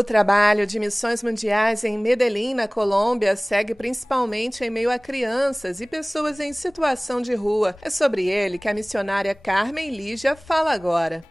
O trabalho de missões mundiais em Medellín, na Colômbia, segue principalmente em meio a crianças e pessoas em situação de rua. É sobre ele que a missionária Carmen Lígia fala agora.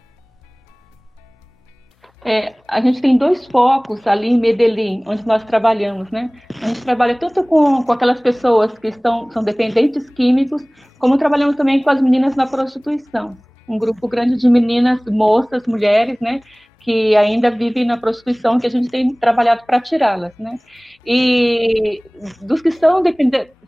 É, a gente tem dois focos ali em Medellín, onde nós trabalhamos, né? A gente trabalha tanto com, com aquelas pessoas que estão, são dependentes químicos, como trabalhamos também com as meninas na prostituição. Um grupo grande de meninas, moças, mulheres, né? que ainda vivem na prostituição, que a gente tem trabalhado para tirá-las, né? E dos que são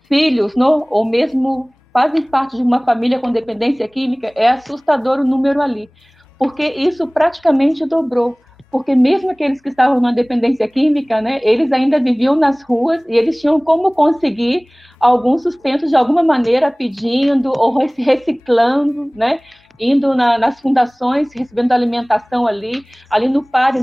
filhos, no, ou mesmo fazem parte de uma família com dependência química, é assustador o número ali, porque isso praticamente dobrou. Porque mesmo aqueles que estavam na dependência química, né, eles ainda viviam nas ruas e eles tinham como conseguir algum sustento de alguma maneira, pedindo ou reciclando, né? Indo na, nas fundações, recebendo alimentação ali, ali no PARE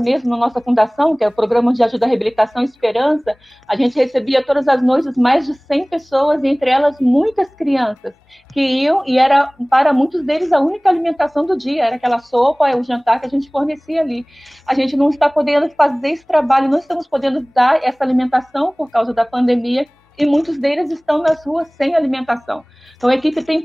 mesmo, na nossa fundação, que é o Programa de Ajuda à Reabilitação Esperança, a gente recebia todas as noites mais de 100 pessoas, entre elas muitas crianças, que iam, e era para muitos deles a única alimentação do dia, era aquela sopa, o jantar que a gente fornecia ali. A gente não está podendo fazer esse trabalho, não estamos podendo dar essa alimentação por causa da pandemia, e muitos deles estão nas ruas sem alimentação. Então a equipe tem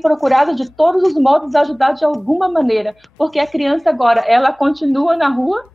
procurado de todos os modos ajudar de alguma maneira, porque a criança agora ela continua na rua,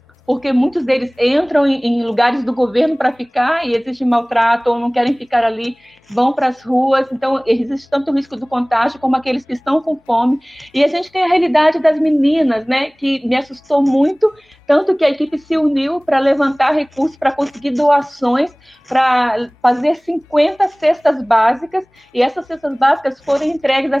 porque muitos deles entram em, em lugares do governo para ficar e existe maltrato ou não querem ficar ali, vão para as ruas. Então existe tanto o risco do contágio como aqueles que estão com fome. E a gente tem a realidade das meninas, né, que me assustou muito, tanto que a equipe se uniu para levantar recursos para conseguir doações para fazer 50 cestas básicas, e essas cestas básicas foram entregues a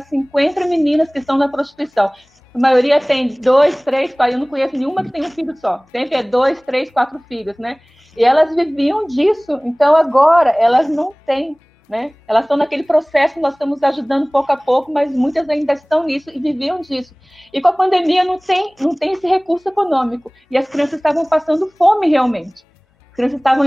50 meninas que estão na prostituição. A maioria tem dois, três, quatro. Eu não conheço nenhuma que tem um filho só. Sempre é dois, três, quatro filhos, né? E elas viviam disso. Então agora elas não têm, né? Elas estão naquele processo. Nós estamos ajudando pouco a pouco, mas muitas ainda estão nisso e viviam disso. E com a pandemia não tem, não tem esse recurso econômico. E as crianças estavam passando fome realmente. As crianças estavam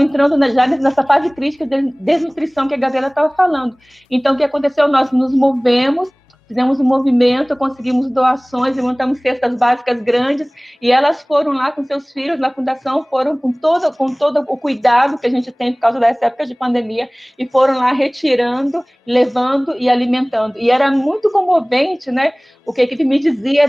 entrando já nessa fase crítica de desnutrição que a Gabriela estava falando. Então, o que aconteceu? Nós nos movemos fizemos um movimento, conseguimos doações e montamos cestas básicas grandes e elas foram lá com seus filhos na fundação, foram com todo, com todo o cuidado que a gente tem por causa dessa época de pandemia e foram lá retirando, levando e alimentando. E era muito comovente, né? O que a equipe me dizia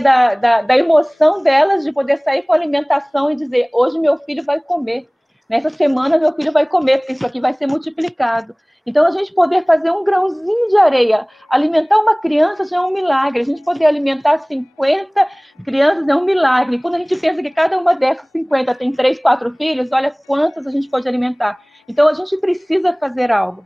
da, da, da emoção delas de poder sair com alimentação e dizer: hoje meu filho vai comer. Nessa semana, meu filho vai comer, porque isso aqui vai ser multiplicado. Então, a gente poder fazer um grãozinho de areia, alimentar uma criança já é um milagre. A gente poder alimentar 50 crianças é um milagre. Quando a gente pensa que cada uma dessas 50 tem três, quatro filhos, olha quantas a gente pode alimentar. Então, a gente precisa fazer algo.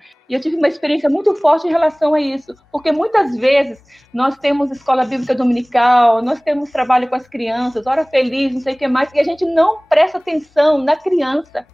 E eu tive uma experiência muito forte em relação a isso, porque muitas vezes nós temos escola bíblica dominical, nós temos trabalho com as crianças, hora feliz, não sei o que mais, e a gente não presta atenção na criança.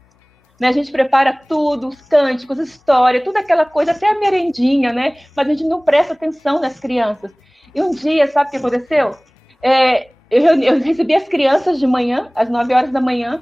Né? A gente prepara tudo, os cânticos, história, toda aquela coisa, até a merendinha, né? Mas a gente não presta atenção nas crianças. E um dia, sabe o que aconteceu? É, eu, eu recebi as crianças de manhã, às 9 horas da manhã,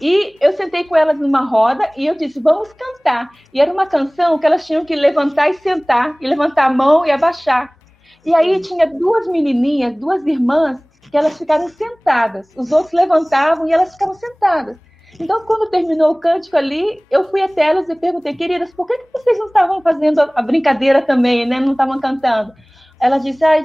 e eu sentei com elas numa roda e eu disse: vamos cantar. E era uma canção que elas tinham que levantar e sentar, e levantar a mão e abaixar. E aí tinha duas menininhas, duas irmãs, que elas ficaram sentadas. Os outros levantavam e elas ficavam sentadas. Então, quando terminou o cântico ali, eu fui até elas e perguntei, queridas, por que, vocês não estavam fazendo a brincadeira também, né? Não estavam cantando. Ela disse, ai,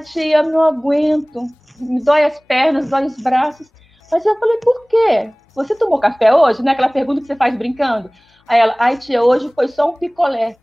tia, não aguento, me dói as pernas, dói os braços. Mas eu falei, por quê? Você tomou café hoje? Né? Aquela pergunta que você faz brincando. Aí ela, ai, tia, hoje foi só um picolé.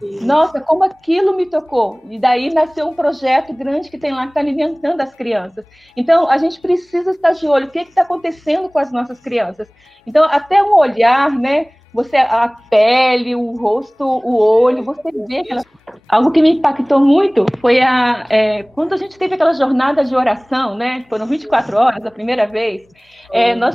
Nossa, como aquilo me tocou. E daí nasceu um projeto grande que tem lá que está alimentando as crianças. Então, a gente precisa estar de olho. O que está acontecendo com as nossas crianças? Então, até um olhar, né? Você, a pele, o rosto, o olho, você vê aquela... Algo que me impactou muito foi a, é, quando a gente teve aquela jornada de oração, né? Foram 24 horas a primeira vez. É, nós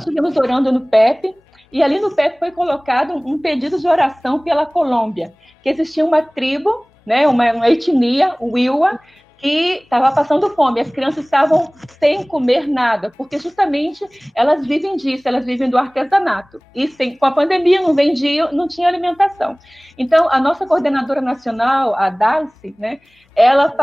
estivemos orando no PEP, e ali no PEP foi colocado um pedido de oração pela Colômbia que existia uma tribo, né, uma, uma etnia, o Iwa, que estava passando fome. As crianças estavam sem comer nada, porque justamente elas vivem disso, elas vivem do artesanato. E sem, com a pandemia não vendiam, não tinha alimentação. Então, a nossa coordenadora nacional, a Darcy, né, ela,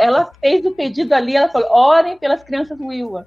ela fez o pedido ali, ela falou, orem pelas crianças Wiwa.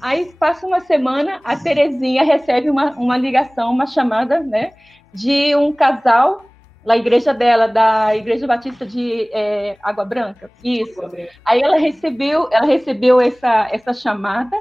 Aí passa uma semana, a Terezinha recebe uma, uma ligação, uma chamada, né, de um casal na igreja dela, da Igreja Batista de é, Água Branca. Isso. Aí ela recebeu, ela recebeu essa, essa chamada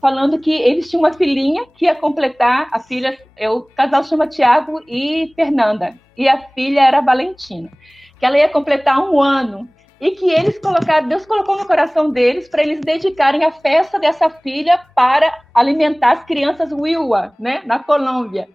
falando que eles tinham uma filhinha que ia completar, a filha, é, o casal chama Tiago e Fernanda, e a filha era Valentina, que ela ia completar um ano e que eles colocaram, Deus colocou no coração deles para eles dedicarem a festa dessa filha para alimentar as crianças Wilwa, né, na Colômbia.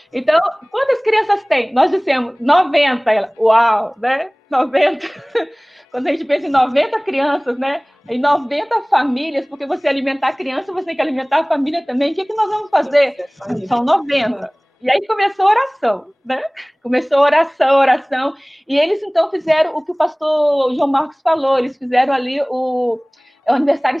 Então, quantas crianças tem? Nós dissemos 90. Ela, uau, né? 90. Quando a gente pensa em 90 crianças, né? Em 90 famílias, porque você alimentar a criança, você tem que alimentar a família também. O que, que nós vamos fazer? São 90. E aí começou a oração, né? Começou a oração, oração. E eles então fizeram o que o pastor João Marcos falou, eles fizeram ali o, o aniversário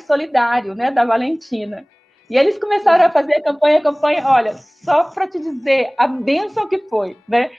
solidário, né, da Valentina. E eles começaram a fazer a campanha, a campanha, olha, só para te dizer a bênção que foi, né?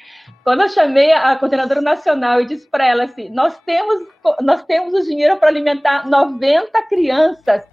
Quando eu chamei a coordenadora nacional e disse para ela assim, nós temos, nós temos o dinheiro para alimentar 90 crianças.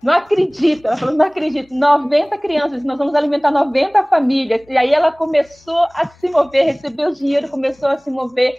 Não acredito, ela falou, não acredito, 90 crianças, nós vamos alimentar 90 famílias. E aí ela começou a se mover, recebeu o dinheiro, começou a se mover.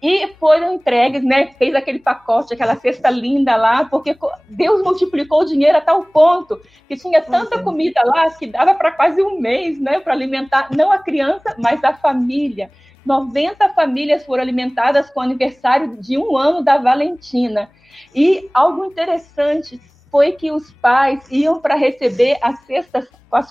E foram entregues, né? Fez aquele pacote, aquela cesta linda lá, porque Deus multiplicou o dinheiro a tal ponto que tinha tanta comida lá que dava para quase um mês, né? Para alimentar não a criança, mas a família. 90 famílias foram alimentadas com o aniversário de um ano da Valentina. E algo interessante foi que os pais iam para receber as cestas com as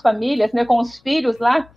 famílias, né, com os filhos lá,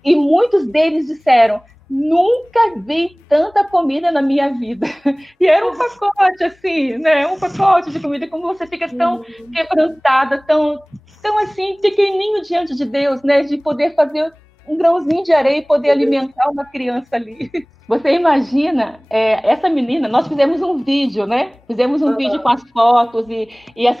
e muitos deles disseram: nunca vi tanta comida na minha vida. E era um pacote, assim, né? Um pacote de comida, como você fica tão uhum. quebrantada, tão, tão assim, pequenininho diante de Deus, né? De poder fazer um grãozinho de areia e poder uhum. alimentar uma criança ali. Você imagina, é, essa menina, nós fizemos um vídeo, né? Fizemos um uhum. vídeo com as fotos e, e as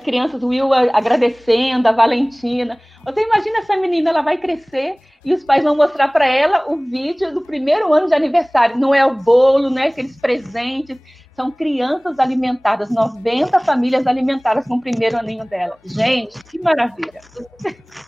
crianças, o Will agradecendo, a Valentina. Você imagina essa menina, ela vai crescer e os pais vão mostrar para ela o vídeo do primeiro ano de aniversário. Não é o bolo, né? Aqueles presentes. São crianças alimentadas, 90 famílias alimentadas com o primeiro aninho dela. Gente, que maravilha!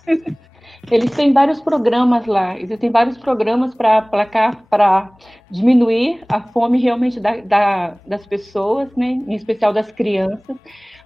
Eles têm vários programas lá, existem vários programas para placar, para diminuir a fome realmente da, da, das pessoas, né? em especial das crianças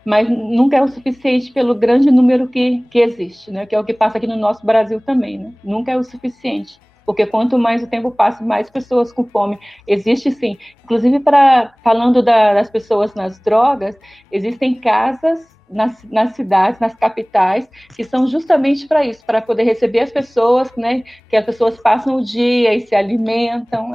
mas nunca é o suficiente pelo grande número que, que existe, né? que é o que passa aqui no nosso Brasil também. Né? Nunca é o suficiente, porque quanto mais o tempo passa, mais pessoas com fome. Existe sim. Inclusive, para falando da, das pessoas nas drogas, existem casas nas, nas, cidades, nas capitais, que são justamente para isso, para poder receber as pessoas, né, que as pessoas passam o dia e se alimentam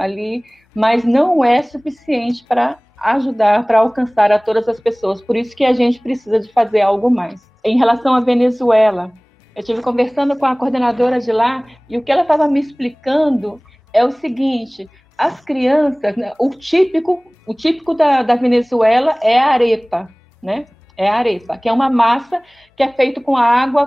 ali, mas não é suficiente para ajudar para alcançar a todas as pessoas. Por isso que a gente precisa de fazer algo mais. Em relação à Venezuela, eu estive conversando com a coordenadora de lá e o que ela estava me explicando é o seguinte: as crianças, né, o típico, o típico da, da Venezuela é a arepa, né? É a arepa, que é uma massa que é feita com água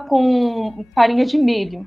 com farinha de milho.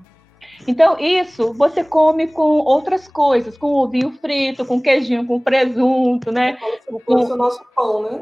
Então, isso você come com outras coisas, com ovinho frito, com queijinho, com presunto, né? Como se fosse o nosso pão, né?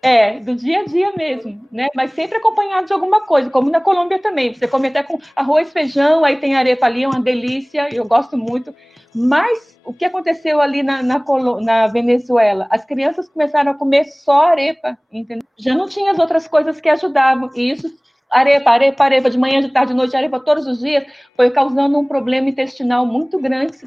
É, do dia a dia mesmo, né? Mas sempre acompanhado de alguma coisa, como na Colômbia também. Você come até com arroz, feijão, aí tem arepa ali, é uma delícia, eu gosto muito. Mas o que aconteceu ali na, na, na, Venezuela? As crianças começaram a comer só arepa, entendeu? Já não tinha as outras coisas que ajudavam. E isso arepa, arepa, arepa, de manhã, de tarde, de noite, arepa todos os dias, foi causando um problema intestinal muito grande, se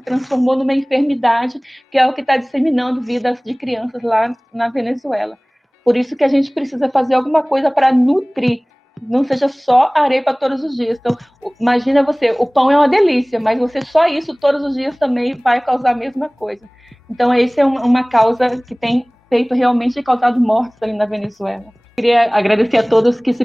transformou numa enfermidade, que é o que está disseminando vidas de crianças lá na Venezuela. Por isso que a gente precisa fazer alguma coisa para nutrir, não seja só arepa todos os dias. Então, imagina você, o pão é uma delícia, mas você só isso todos os dias também vai causar a mesma coisa. Então, essa é uma causa que tem feito realmente causado mortes ali na Venezuela. Queria agradecer a todos que se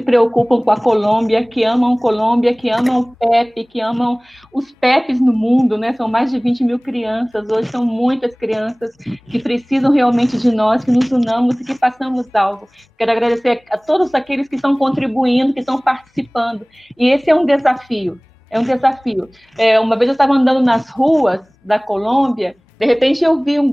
preocupam com a Colômbia, que amam Colômbia, que amam o PEP, que amam os PEPs no mundo, né? São mais de 20 mil crianças, hoje são muitas crianças que precisam realmente de nós, que nos unamos e que façamos algo. Quero agradecer a todos aqueles que estão contribuindo, que estão participando. E esse é um desafio, é um desafio. É, uma vez eu estava andando nas ruas da Colômbia De repente eu vi um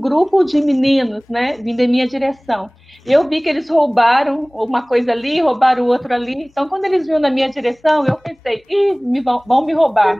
grupo de meninos, né, vindo em minha direção. Eu vi que eles roubaram uma coisa ali, roubaram outra ali. Então, quando eles vinham na minha direção, eu pensei, ih, me vão, vão me roubar.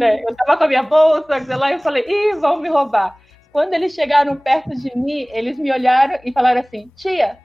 É, eu estava com a minha bolsa, sei lá, e eu falei, ih, vão me roubar. Quando eles chegaram perto de mim, eles me olharam e falaram assim, tia,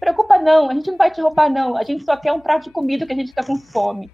preocupa não, a gente não vai te roubar não, a gente só quer um prato de comida que a gente está com fome.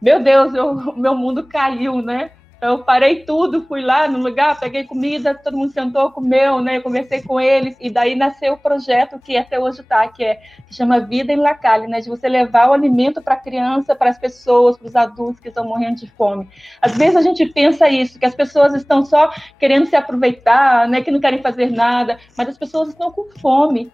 Meu Deus, o meu mundo caiu, né? Eu parei tudo, fui lá no lugar, peguei comida, todo mundo sentou, comeu, né? Eu conversei com eles e daí nasceu o projeto que até hoje está, que é que chama Vida em Lacalle, né? De você levar o alimento para a criança, para as pessoas, para os adultos que estão morrendo de fome. Às vezes a gente pensa isso, que as pessoas estão só querendo se aproveitar, né? Que não querem fazer nada, mas as pessoas estão com fome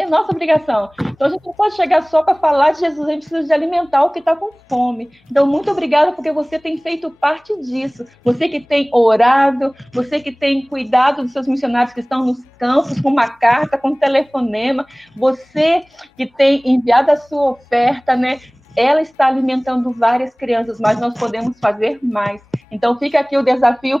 é nossa obrigação. Então a gente não pode chegar só para falar de Jesus, a gente precisa de alimentar o que está com fome. Então, muito obrigada porque você tem feito parte disso. Você que tem orado, você que tem cuidado dos seus missionários que estão nos campos, com uma carta, com um telefonema, você que tem enviado a sua oferta, né? Ela está alimentando várias crianças, mas nós podemos fazer mais. Então fica aqui o desafio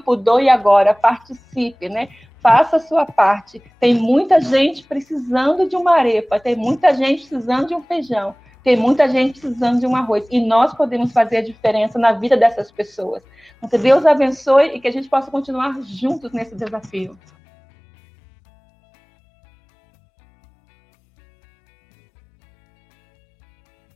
para o Agora, participe, né? Faça a sua parte. Tem muita gente precisando de uma arepa, tem muita gente precisando de um feijão, tem muita gente precisando de um arroz. E nós podemos fazer a diferença na vida dessas pessoas. Então, que Deus abençoe e que a gente possa continuar juntos nesse desafio.